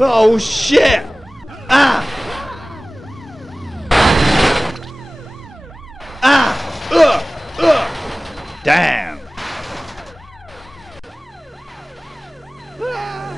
Oh shit! Ah! Ah! Ugh! Ugh! Damn!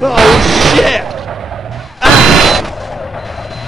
Oh shit! Ah!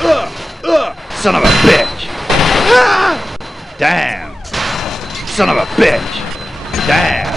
Ugh! Ugh! Son of a bitch! Ah! Damn! Son of a bitch! Damn!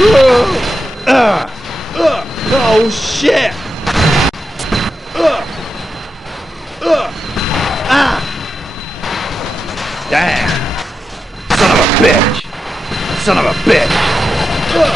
Ugh! Ugh! Ugh! Oh shit! Ugh! Ah! Damn! Son of a bitch! Son of a bitch! Ugh!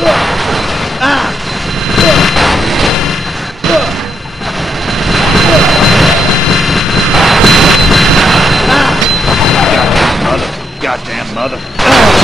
Ugh! Ah! Ugh! Mother, goddamn mother! Ugh!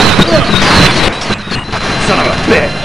Son of a bitch!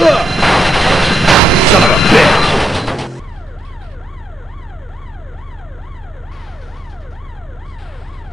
Ugh! Son of a bitch!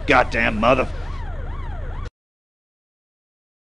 Goddamn mother.